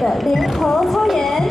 的联合操演。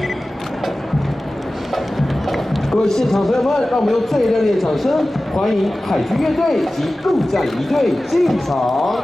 各位现场朋友们，让我们用最热烈的掌声欢迎海军乐队及陆战一队进场。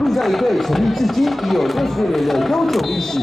陆战一队成立至今已有六十六年的悠久历史，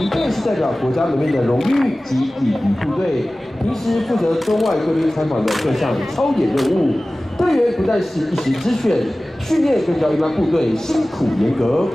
一队是代表国家门面的荣誉及礼仪部队，平时负责中外贵宾参访的各项操演任务。不但是一时之选，训练更加一般部队辛苦严格。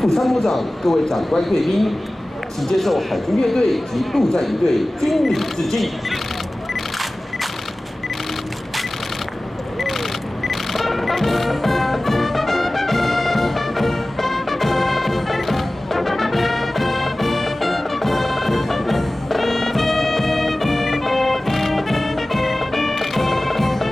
副参谋长、各位长官贵宾，请接受海军乐队及陆战一队军礼致敬。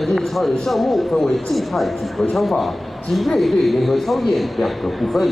本日超人项目分为静态组合枪法及乐队联合操演两个部分。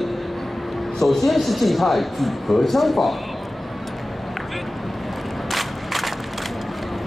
首先是静态组合枪法。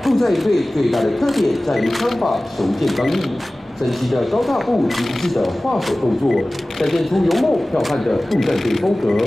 陆战队最大的特点在于枪法雄健刚毅，整齐的高大步及一致的画手动作，展现出勇猛彪悍的陆战队风格。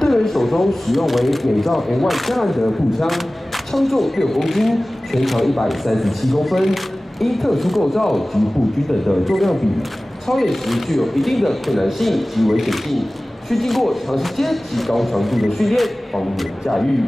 队员手中使用为美造 M1 加兰德步枪。枪重六公斤，全长一百三十七公分。因特殊构造及不均等的重量比，操演时具有一定的困难性及危险性，需经过长时间及高强度的训练方能驾驭。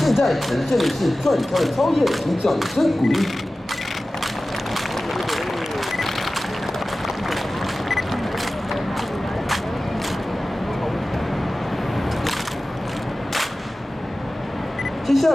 现在呈现的是转圈的操演，请掌声鼓励。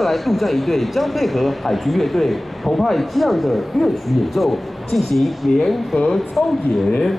接下来，陆战一队将配合海军乐队澎湃激昂的乐曲演奏，进行联合操演。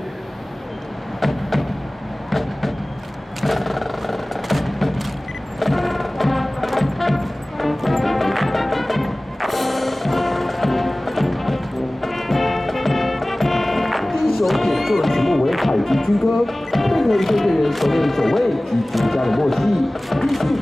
第一首演奏的曲目为海军军歌，配合一队队员熟练的走位及绝佳的默契，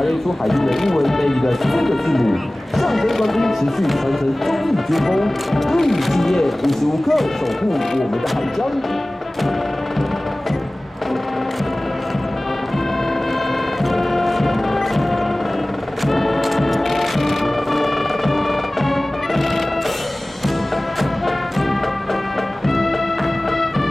排练出海军的英文美丽的四个字母，象征官兵持续传承忠义军风，日以继夜，无时无刻守护我们的海疆。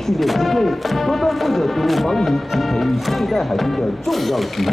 训练支队多担负着督陆防疫及培育新一代海军的重要使命。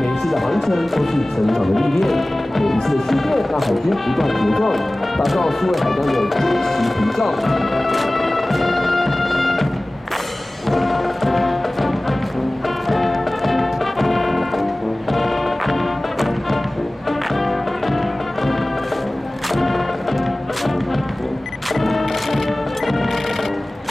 每一次的航程都是成长的历练，每一次的训练让海军不断茁壮，打造数位海疆的坚实屏障。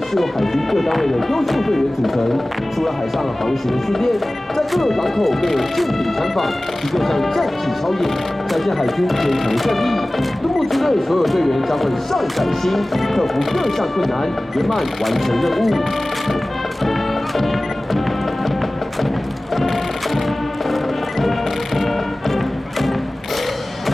是由海军各单位的优秀队员组成，除了海上航行的训练，在各个港口更有舰艇参访及各项战绩操演，展现海军坚强战力。东部支队所有队员将会上载新，克服各项困难，圆满完成任务。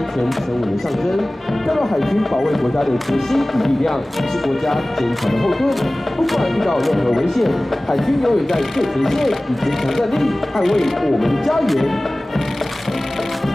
安全、沉稳的象征，再到海军保卫国家的决心与力量，是国家坚强的后盾。不管遇到任何危险，海军永远在最前线，以坚强战力捍卫我们的家园。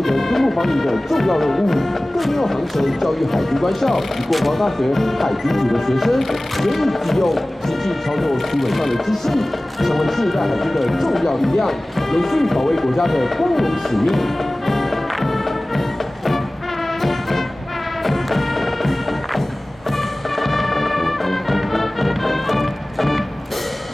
负责公路防御的重要任务，更拥有航程教育海军官校及国防大学海军组的学生，严以致用，实际操作书本上的知识，成为世代海军的重要力量，延续保卫国家的光荣使命。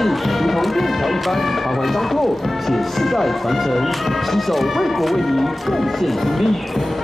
如同链条一般环环相扣，且世代传承，携手为国为民贡献出力。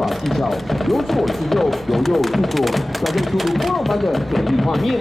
法技巧，由左至右，由右至左，表现出波浪般的美丽画面。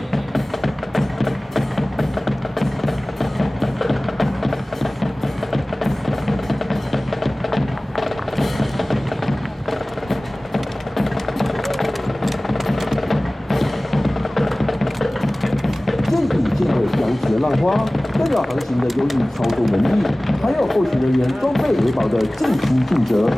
剑影剑尾扬起的浪花。代表航行的优异操作能力，还有后勤人员装备维保的尽心尽责，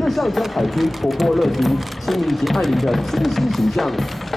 热象征海军活泼热情、亲民及爱民的清新形象。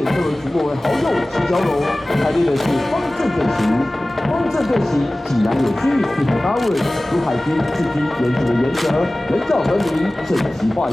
第四首演奏的曲目为好友齐小龙，排列的是方阵阵型。方阵阵型济南有区域，四平八位，如海军至今严谨的原则，人早和鸣，整齐划一。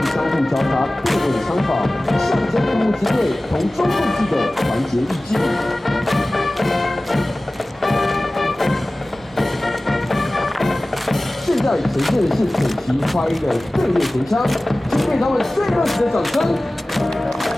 相互交叉变位的枪法，象征陆木之队同中共记的团结意志。现在呈现的是整齐划一的队列前枪，请给他们最热情的掌声。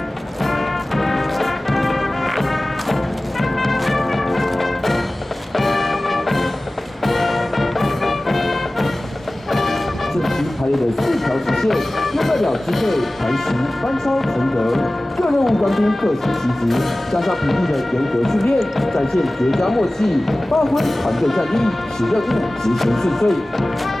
的四条直线，又代表支队团习、班超、承德各任务官兵各司其职，加上平地的严格训练，展现绝佳默契，发挥团队战力，使任务执行顺遂。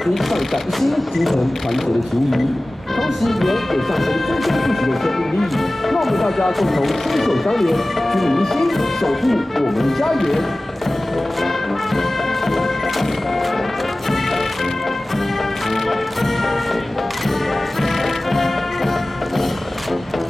代表海军上崭新精神团结的情谊，同时也也象征生生不息的生命力。让我们大家共同牵手相连，军民心，守护我们的家园。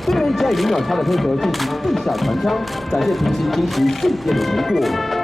队员在零秒差的配合进行地下传枪，展现平行惊奇瞬间的成果。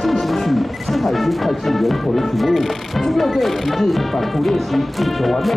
进行曲是海军脍炙人口的曲目，军乐队一日反复练习，力求完美。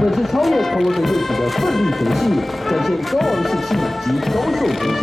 本次超越空中队队曲的奋力诠释，展现高昂士气及高手精神。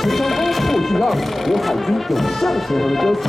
前方风过巨浪，我海军有向前方的歌词，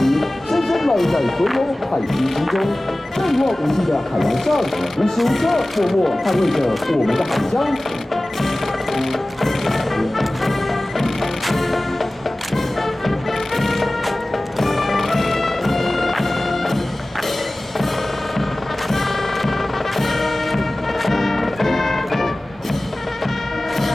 深深烙印在所有海军心中。在一望无际的海洋上，无时无刻默默捍卫着我们的海疆。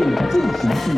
队进行曲》。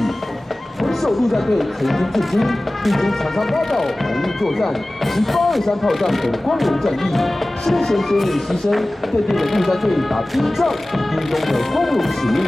回首陆战队曾经至今，历经长沙八岛红日作战及八二三炮战等光荣战役，先贤先烈牺牲，奠定了陆战队打第一仗第一功的光荣使命，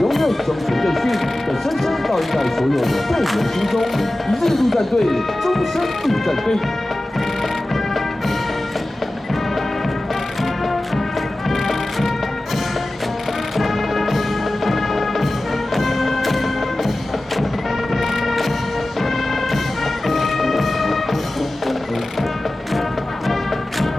永远忠诚队训，也深深烙印在所有队员心中。一日陆战队，终身陆战队。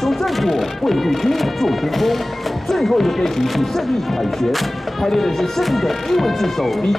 为海军收战果，为陆军做先锋。最后一个飞行是胜利凯旋，排列的是胜利的英文字首李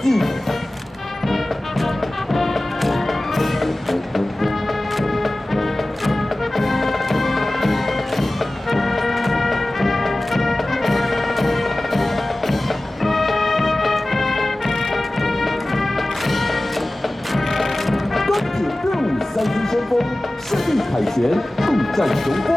三军先锋，胜利凯旋，陆战雄风。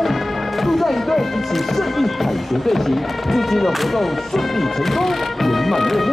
陆战一队一起胜利凯旋队形，至今的活动顺利成功，圆满落幕。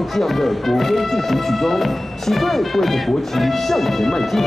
雄壮激昂的国徽进行曲中，旗队挥着国旗向前迈进，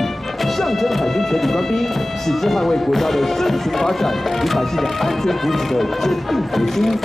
象征海军全体官兵矢志捍卫国家的生存发展与百姓的安全福祉的坚定决心。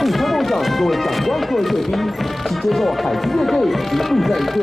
部参谋长、各位长官、各位贵宾，请接受海军乐队及陆战队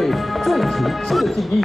最诚挚的敬意。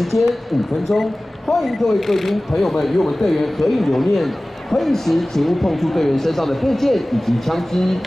时间五分钟，欢迎各位贵宾朋友们与我们队员合影留念。合影时，请勿碰触队员身上的配件以及枪支。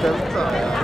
Thank you.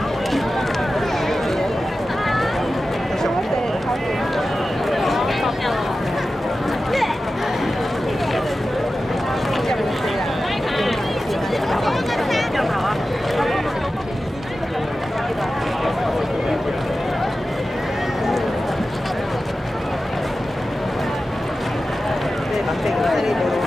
超